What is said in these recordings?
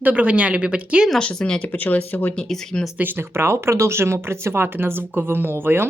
Доброго дня, любі батьки! Наше заняття почалося сьогодні із гімнастичних прав. Продовжуємо працювати над звуковою мовою,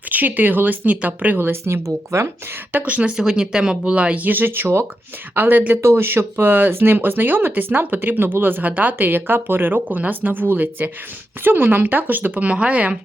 вчити голосні та приголосні букви. Також у нас сьогодні тема була їжачок, але для того, щоб е, з ним ознайомитись, нам потрібно було згадати, яка пори року в нас на вулиці. В цьому нам також допомагає.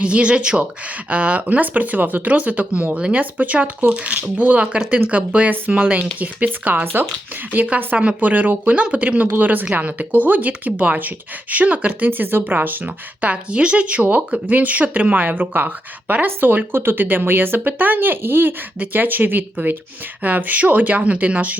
Їжачок. Е, у нас працював тут розвиток мовлення. Спочатку була картинка без маленьких підсказок, яка саме пори року, і нам потрібно було розглянути, кого дітки бачать, що на картинці зображено. Так, їжачок, він що тримає в руках? Парасольку, тут іде моє запитання і дитяча відповідь. Е, в що одягнутий наш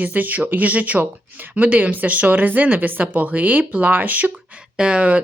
їжачок-? Ми дивимося, що резинові сапоги, плащик,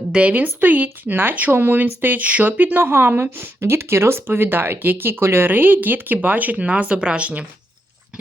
де він стоїть, на чому він стоїть, що під ногами. Дітки розповідають, які кольори дітки бачать на зображенні.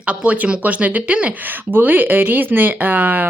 А потім у кожної дитини були е, різні е,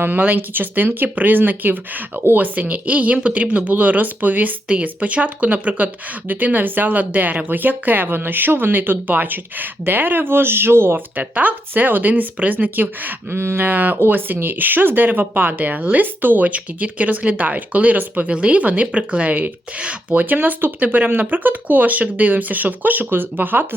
маленькі частинки признаків осені, і їм потрібно було розповісти. Спочатку, наприклад, дитина взяла дерево. Яке воно? Що вони тут бачать? Дерево жовте. Так, це один із признаків е, осені. Що з дерева падає? Листочки, дітки розглядають. Коли розповіли, вони приклеюють. Потім наступне беремо, наприклад, кошик. Дивимося, що в кошику багато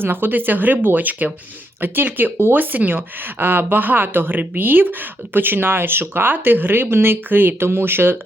знаходиться грибочків. Тільки осінню багато грибів починають шукати грибники, тому що е,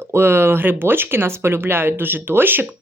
грибочки нас полюбляють дуже дощик.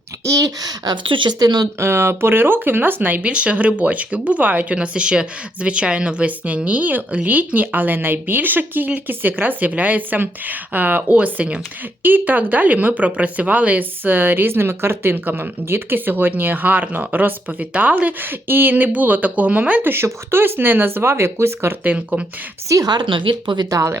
І е, в цю частину е, пори роки в нас найбільше грибочків. Бувають у нас ще, звичайно, весняні, літні, але найбільша кількість якраз з'являється е, осеню. І так далі ми пропрацювали з різними картинками. Дітки сьогодні гарно розповідали, і не було такого моменту, щоб хтось не назвав якусь картинку. Всі гарно відповідали.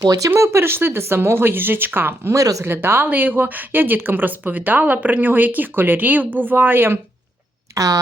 Потім ми перейшли до самого їжачка. Ми розглядали його, я діткам розповідала про нього, яких кольорів буває.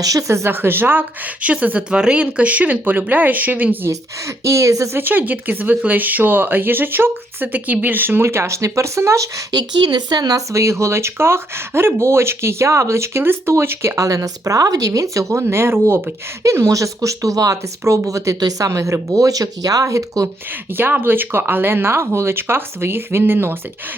Що це за хижак, що це за тваринка, що він полюбляє, що він їсть. І зазвичай дітки звикли, що їжачок це такий більш мультяшний персонаж, який несе на своїх голочках грибочки, яблучки, листочки, але насправді він цього не робить. Він може скуштувати, спробувати той самий грибочок, ягідку, яблучко, але на голочках своїх він не носить.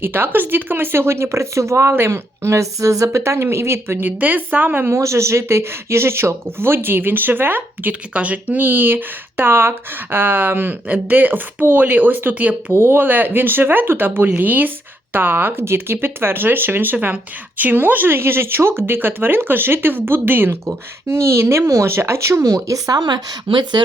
І також з дітками сьогодні працювали з запитанням і відповіді, де саме може жити їжачок. В воді він живе? Дітки кажуть, ні. Так, ем, де в полі, ось тут є поле, він живе тут або ліс. Так, дітки підтверджують, що він живе. Чи може їжачок, дика тваринка, жити в будинку? Ні, не може. А чому? І саме ми це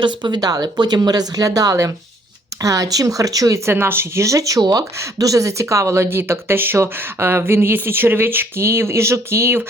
розповідали. Потім ми розглядали. Чим харчується наш їжачок. Дуже зацікавило діток те, що е, він їсть і черв'ячків, і жуків.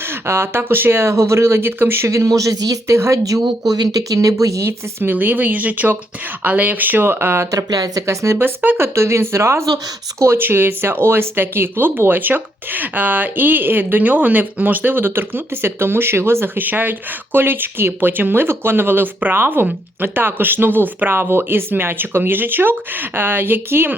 Також я говорила діткам, що він може з'їсти гадюку, він такий не боїться, сміливий їжачок. Але якщо е, трапляється якась небезпека, то він зразу скочується ось такий клубочок, е, і до нього неможливо доторкнутися, тому що його захищають колючки. Потім ми виконували вправу, також нову вправу із м'ячиком їжачок, е, які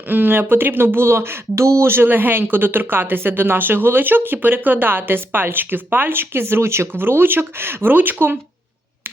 потрібно було дуже легенько доторкатися до наших голочок і перекладати з пальчиків в пальчики, з ручок в ручок, в ручку.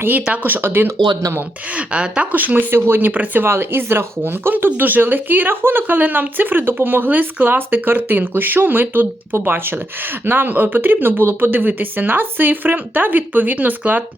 І також один одному. Е, Також ми сьогодні працювали із рахунком. Тут дуже легкий рахунок, але нам цифри допомогли скласти картинку, що ми тут побачили. Нам е, потрібно було подивитися на цифри та відповідно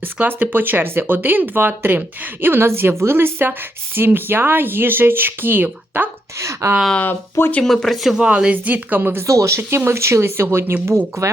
скласти по черзі 1, 2, 3. І у нас з'явилася сім'я їжачків. Так? А, Потім ми працювали з дітками в зошиті. Ми вчили сьогодні букви.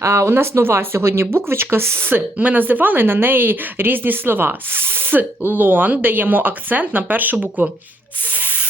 А, У нас нова сьогодні буквочка С. Ми називали на неї різні слова. Слон, даємо акцент на першу букву.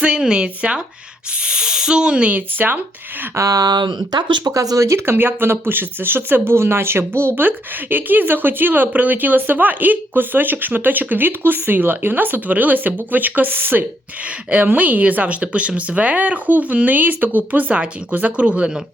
Синиця, суниця. А, також показувала діткам, як воно пишеться, що це був наче бублик, який захотіла, прилетіла сова і кусочок, шматочок відкусила. І в нас утворилася буквочка С. Е, Ми її завжди пишемо зверху, вниз, таку позатіньку, закруглену.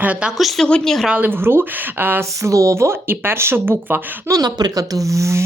Е, Також сьогодні грали в гру е, слово і перша буква. Ну, наприклад,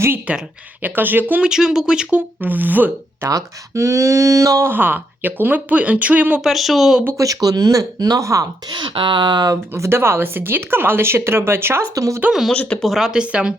вітер. Я кажу, яку ми чуємо буквочку? В. Так. Нога. Яку ми чуємо першу буквочку Н. Нога. Е, вдавалося діткам, але ще треба час, тому вдома можете погратися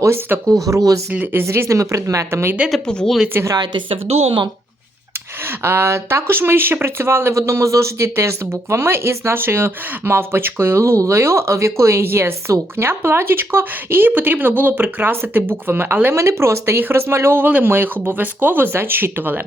ось в таку гру з, різними предметами. Йдете по вулиці, грайтеся вдома. Також ми ще працювали в одному зошиті теж з буквами із нашою мавпочкою Лулою, в якої є сукня, платічко, і потрібно було прикрасити буквами. Але ми не просто їх розмальовували, ми їх обов'язково зачитували.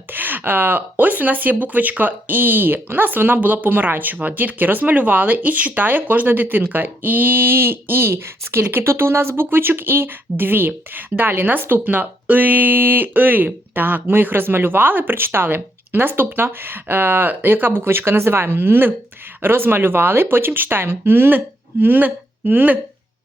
Ось у нас є буквочка І. У нас вона була помаранчева. Дітки розмалювали і читає кожна дитинка. І, І. Скільки тут у нас буквочок І? Дві. Далі наступна И, И. Так, ми їх розмалювали, прочитали. Наступна, е, яка буквочка називаємо Н. Розмалювали, потім читаємо Н, Н, Н.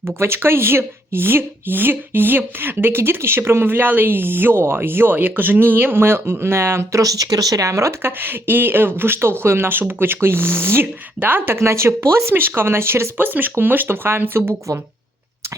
Буквочка Й, Й, Й, Й. Деякі дітки ще промовляли йо, йо. Я кажу, ні, ми е, трошечки розширяємо ротика і е, виштовхуємо нашу буквочку Й. Да? Так, наче посмішка, вона через посмішку ми штовхаємо цю букву.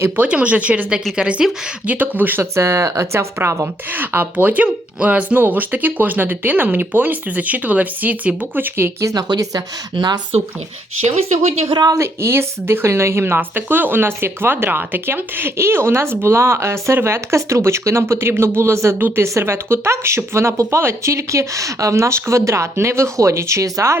І потім уже через декілька разів діток вийшла це, ця вправа. А потім, е, знову ж таки, кожна дитина мені повністю зачитувала всі ці буквочки, які знаходяться на сукні. Ще ми сьогодні грали із дихальною гімнастикою. У нас є квадратики, і у нас була е, серветка з трубочкою. Нам потрібно було задути серветку так, щоб вона попала тільки е, в наш квадрат, не виходячи за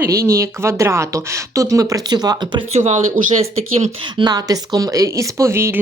лінії квадрату. Тут ми працюва- працювали уже з таким натиском і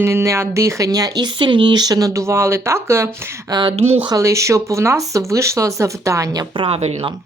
сповільнення дихання, і сильніше надували, так, е, е, дмухали, щоб у нас вийшло завдання правильно.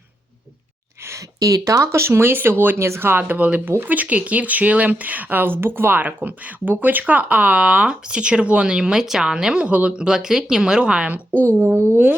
І також ми сьогодні згадували буквочки, які вчили е, в букварику. Буквочка А, всі червоні ми тянемо, блакитні ми ругаємо У,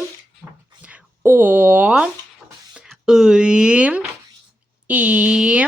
О, И, І,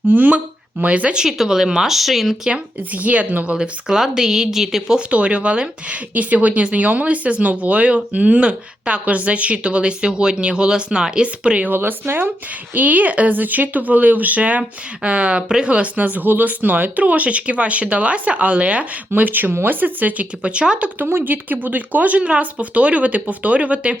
М. Ми зачитували машинки, з'єднували в склади, діти повторювали. І сьогодні знайомилися з новою Н. Також зачитували сьогодні голосна із приголосною. І е, зачитували вже е, приголосна з голосною. Трошечки важче далася, але ми вчимося, це тільки початок, тому дітки будуть кожен раз повторювати, повторювати,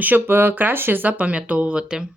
щоб е, краще запам'ятовувати.